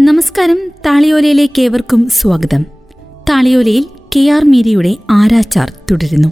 നമസ്കാരം. താളിയോലയിലേക്ക് ഏവർക്കും സ്വാഗതം. താളിയോലയിൽ കെ ആർ മീരിയുടെ ആരാച്ചാർ തുടരുന്നു.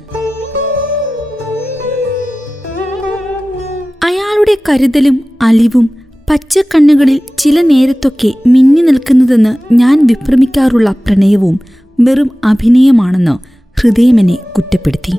അയാളുടെ കരുതലും അലിവും പച്ചക്കണ്ണുകളിൽ ചില നേരത്തൊക്കെ മിന്നി നിൽക്കുന്നതെന്ന് ഞാൻ വിഭ്രമിക്കാറുള്ള പ്രണയവും വെറും അഭിനയമാണെന്ന് ഹൃദയമെന്നെ കുറ്റപ്പെടുത്തി.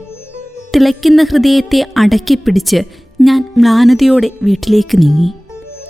തിളയ്ക്കുന്ന ഹൃദയത്തെ അടക്കിപ്പിടിച്ച് ഞാൻ മ്ലാനതയോടെ വീട്ടിലേക്ക് നീങ്ങി.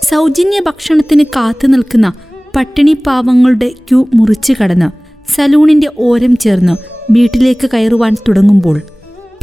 സൗജന്യ ഭക്ഷണത്തിന് കാത്തു നിൽക്കുന്ന പട്ടിണി പാവങ്ങളുടെ ക്യൂ മുറിച്ചു കടന്ന് സലൂണിന്റെ ഓരം ചേർന്ന് വീട്ടിലേക്ക് കയറുവാൻ തുടങ്ങുമ്പോൾ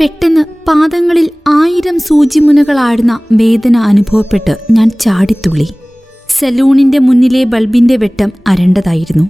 പെട്ടെന്ന് പാദങ്ങളിൽ ആയിരം സൂചിമുനകളാടുന്ന വേദന അനുഭവപ്പെട്ട് ഞാൻ ചാടിത്തുള്ളി. സലൂണിന്റെ മുന്നിലെ ബൾബിന്റെ വെട്ടം അരണ്ടതായിരുന്നു.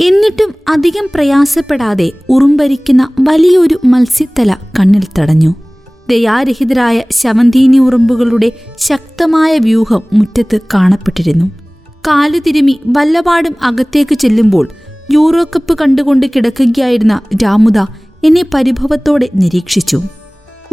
എന്നിട്ടും അധികം പ്രയാസപ്പെടാതെ ഉറുമ്പരിക്കുന്ന വലിയൊരു മത്സ്യത്തല കണ്ണിൽ തടഞ്ഞു. ദയാരഹിതരായ ശവന്തീനി ഉറുമ്പുകളുടെ ശക്തമായ വ്യൂഹം മുറ്റത്ത് കാണപ്പെട്ടിരുന്നു. കാലു തിരുമി വല്ലപാടും അകത്തേക്ക് ചെല്ലുമ്പോൾ യൂറോ കപ്പ് കണ്ടുകൊണ്ട് കിടക്കുകയായിരുന്ന രാമുദ എന്നെ പരിഭവത്തോടെ നിരീക്ഷിച്ചു.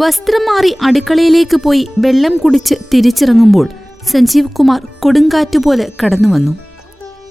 വസ്ത്രം മാറി അടുക്കളയിലേക്ക് പോയി വെള്ളം കുടിച്ച് തിരിച്ചിറങ്ങുമ്പോൾ സഞ്ജീവ് കുമാർ കൊടുങ്കാറ്റുപോലെ കടന്നു വന്നു.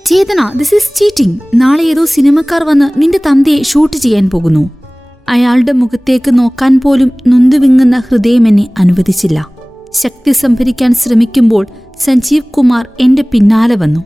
ചേതന ദിസ് ഈസ് ചീറ്റിംഗ് നാളെ ഏതോ സിനിമക്കാർ വന്ന് നിന്റെ തന്തയെ ഷൂട്ട് ചെയ്യാൻ പോകുന്നു. അയാളുടെ മുഖത്തേക്ക് നോക്കാൻ പോലും നൊന്തുവിങ്ങുന്ന ഹൃദയം എന്നെ അനുവദിച്ചില്ല. ശക്തി സംഭരിക്കാൻ ശ്രമിക്കുമ്പോൾ സഞ്ജീവ് കുമാർ എന്റെ പിന്നാലെ വന്നു.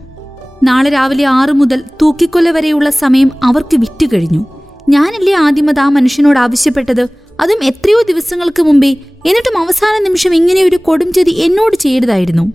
നാളെ രാവിലെ ആറു മുതൽ തൂക്കിക്കൊല വരെയുള്ള സമയം അവർക്ക് വിറ്റുകഴിഞ്ഞു ഞാനല്ലേ ആദ്യമത് ആ മനുഷ്യനോട് ആവശ്യപ്പെട്ടത്? അതും എത്രയോ ദിവസങ്ങൾക്ക് മുമ്പേ. എന്നിട്ടും അവസാന നിമിഷം ഇങ്ങനെയൊരു കൊടുംചതി എന്നോട് ചെയ്തതായിരുന്നു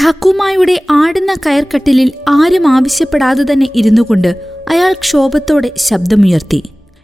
ഠാക്കുമായുടെ ആടുന്ന കയർക്കട്ടിലിൽ ആരും ആവശ്യപ്പെടാതെ തന്നെ ഇരുന്നുകൊണ്ട് അയാൾ ക്ഷോഭത്തോടെ ശബ്ദമുയർത്തി.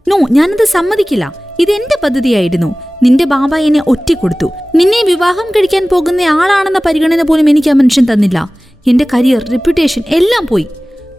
നോ ഞാനത് സമ്മതിക്കില്ല. ഇത് എന്റെ പദ്ധതിയായിരുന്നു. നിന്റെ ബാബ എന്നെ ഒറ്റക്കൊടുത്തു നിന്നെ വിവാഹം കഴിക്കാൻ പോകുന്ന ആളാണെന്ന പരിഗണന പോലും എനിക്ക് ആ മനുഷ്യൻ തന്നില്ല. എന്റെ കരിയർ റെപ്യൂട്ടേഷൻ എല്ലാം പോയി.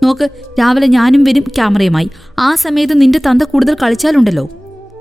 നോക്ക് രാവിലെ ഞാനും വരും ക്യാമറയുമായി. ആ സമയത്ത് നിന്റെ തന്ത കൂടുതൽ കളിച്ചാലുണ്ടല്ലോ.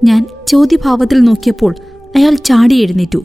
ഞാൻ ചോദ്യഭാവത്തിൽ നോക്കിയപ്പോൾ അയാൾ ചാടി എഴുന്നേറ്റു.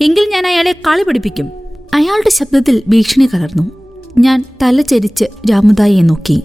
എങ്കിൽ ഞാൻ അയാളെ കളി പഠിപ്പിക്കും. അയാളുടെ ശബ്ദത്തിൽ ഭീഷണി കലർന്നു. ഞാൻ തല ചരിച്ച് രാമുദായെ നോക്കി.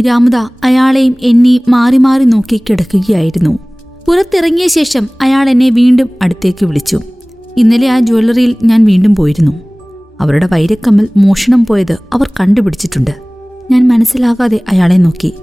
രാമുദ അയാളെയും എന്നെയും മാറി മാറി നോക്കി കിടക്കുകയായിരുന്നു. പുറത്തിറങ്ങിയ ശേഷം അയാൾ എന്നെ വീണ്ടും അടുത്തേക്ക് വിളിച്ചു. ഇന്നലെ ആ ജ്വല്ലറിയിൽ ഞാൻ വീണ്ടും പോയിരുന്നു. അവരുടെ വൈരക്കമ്മൽ മോഷണം പോയത് അവർ കണ്ടുപിടിച്ചിട്ടുണ്ട്. ഞാൻ മനസ്സിലാകാതെ അയാളെ നോക്കി.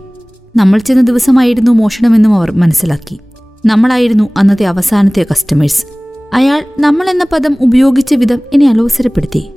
നമ്മൾ ചെന്ന ദിവസമായിരുന്നു മോഷണമെന്നും അവർ മനസ്സിലാക്കി. നമ്മളായിരുന്നു അന്നത്തെ അവസാനത്തെ കസ്റ്റമേഴ്സ്. അയാൾ നമ്മൾ എന്ന പദം ഉപയോഗിച്ച വിധം എന്നെ അലോസരപ്പെടുത്തി.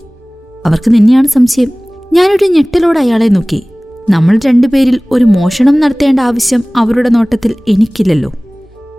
അവർക്ക് നിന്നെയാണ് സംശയം. ഞാനൊരു ഞെട്ടലോടെ അയാളെ നോക്കി. നമ്മൾ രണ്ടുപേരിൽ ഒരു മോഷണം നടത്തേണ്ട ആവശ്യം അവരുടെ നോട്ടത്തിൽ എനിക്കില്ലല്ലോ.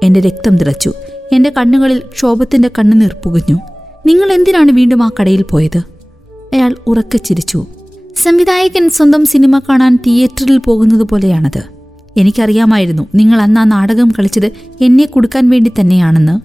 എന്റെ രക്തം തിളച്ചു. എന്റെ കണ്ണുകളിൽ ക്ഷോഭത്തിന്റെ കണ്ണുനീർ പുകഞ്ഞു. നിങ്ങൾ എന്തിനാണ് വീണ്ടും ആ കടയിൽ പോയത്? അയാൾ ഉറക്കെ ചിരിച്ചു. സംവിധായകൻ സ്വന്തം സിനിമ കാണാൻ തിയേറ്ററിൽ പോകുന്നത് പോലെയാണത്. എനിക്കറിയാമായിരുന്നു നിങ്ങൾ അന്ന് ആ നാടകം കളിച്ചത് എന്നെ കൊടുക്കാൻ വേണ്ടി തന്നെയാണെന്ന്.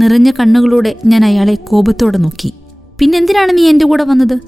നിറഞ്ഞ കണ്ണുകളോടെ ഞാൻ അയാളെ കോപത്തോടെ നോക്കി. പിന്നെന്തിനാണ് നീ എന്റെ കൂടെ വന്നത്?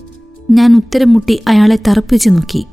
ഞാൻ ഉത്തരം മുട്ടി അയാളെ തറപ്പിച്ചു നോക്കി.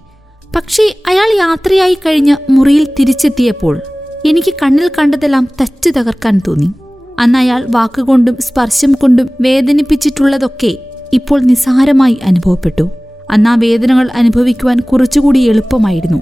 പക്ഷേ അയാൾ യാത്രയായി കഴിഞ്ഞ് മുറിയിൽ തിരിച്ചെത്തിയപ്പോൾ എനിക്ക് കണ്ണിൽ കണ്ടതെല്ലാം തച്ചു തകർക്കാൻ തോന്നി. അന്ന് അയാൾ വാക്കുകൊണ്ടും സ്പർശം കൊണ്ടും വേദനിപ്പിച്ചിട്ടുള്ളതൊക്കെ ഇപ്പോൾ നിസ്സാരമായി അനുഭവപ്പെട്ടു. അന്ന് ആ വേദനകൾ അനുഭവിക്കുവാൻ കുറച്ചുകൂടി എളുപ്പമായിരുന്നു.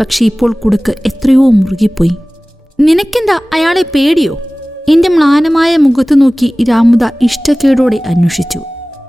പക്ഷെ ഇപ്പോൾ കുടുക്ക് എത്രയോ മുറുകിപ്പോയി. നിനക്കെന്താ അയാളെ പേടിയോ? എന്റെ മ്ലാനമായ മുഖത്ത് നോക്കി രാമുദ ഇഷ്ടക്കേടോടെ അന്വേഷിച്ചു.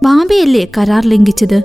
ബാബയല്ലേ കരാർ ലംഘിച്ചത്?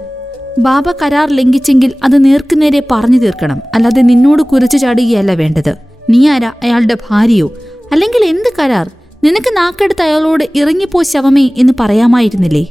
ബാബ കരാർ ലംഘിച്ചെങ്കിൽ അത് നേർക്കുനേരെ പറഞ്ഞു തീർക്കണം. അല്ലാതെ നിന്നോട് കുരച്ചു ചാടുകയല്ല വേണ്ടത്. നീ ആരാ? അയാളുടെ ഭാര്യയോ? അല്ലെങ്കിൽ എന്ത് കരാർ? നിനക്ക് നാക്കെടുത്ത് അയാളോട് ഇറങ്ങിപ്പോ ശവമേ എന്ന് പറയാമായിരുന്നില്ലേ?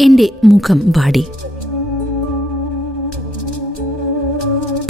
എന്റെ മുഖം വാടി.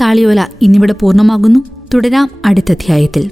താളിയോല ഇന്നിവിടെ പൂർണമാകുന്നു. തുടരാം അടുത്ത അധ്യായത്തിൽ.